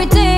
every day.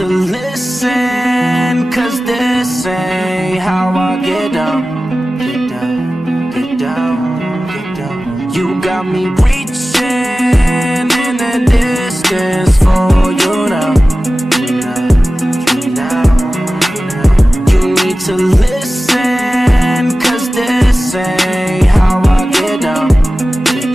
to live.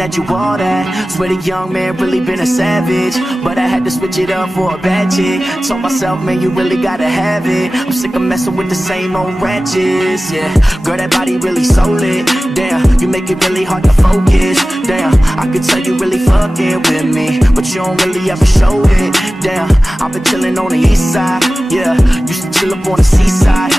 That you all that. Swear the young man really been a savage. But I had to switch it up for a bad chick. Told myself, man, you really gotta have it. I'm sick of messing with the same old ratchets, yeah Girl, that body really solid Damn, you make it really hard to focus. Damn, I could tell you really fucking with me But you don't really ever show it. Damn, I've been chilling on the east side, yeah Used to chill up on the seaside,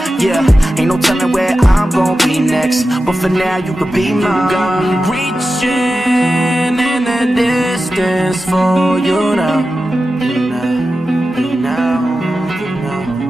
yeah Ain't no telling where I'm gonna be next. But for now, you could be mine. You got me reaching in the distance for you now.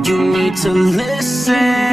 You need to listen